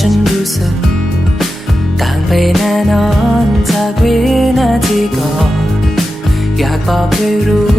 ฉันรู้สึก ต่างไปแน่นอนจากวินาทีก่อน อยากบอกให้รู้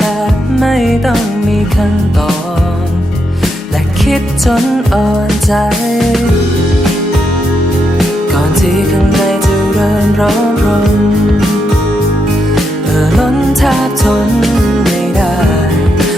แต่ไม่ต้องมีขั้นตอน และคิดจนอ่อนใจ ก่อนที่ข้างในจะเริ่มร้องรนเออล้นแทบทนไม่ได้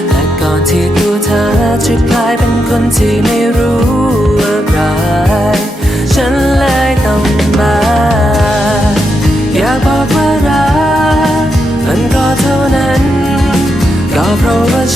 และก่อนที่ตัวเธอจะกลายเป็นคนที่ไม่รู้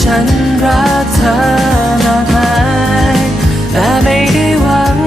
ฉันรักเธอมากมายแต่ไม่ได้หวัง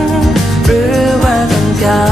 หรือว่าต้องกา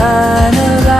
รอะไร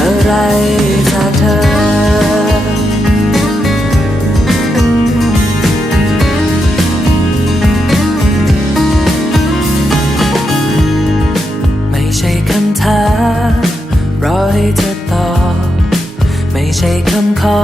อะไรจากเธอ ไม่ใช่คำถามรอให้เธอตอบ ไม่ใช่คำขอ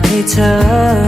ากให้เธอ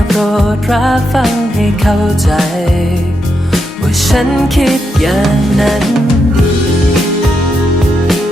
โปรดรับฟังให้เข้าใจ ว่าฉันคิดอย่างนั้น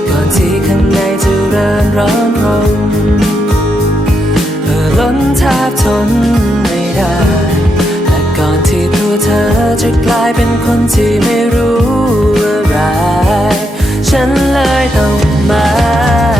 ก่อนที่ข้างในจะเริ่มร้อนรนเธอล้นแทบทนไม่ได้ และก่อนที่ตัวเธอจะกลายเป็นคนที่ไม่รู้อะไร ฉันเลยต้องมา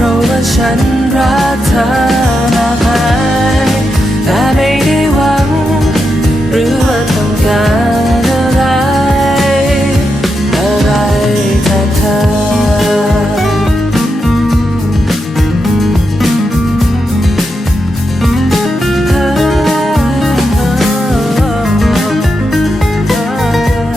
เพราะว่าฉันรักเธอ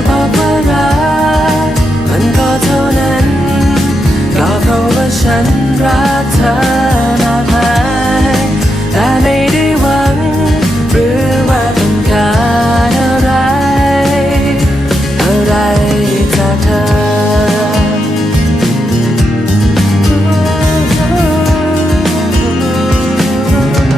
about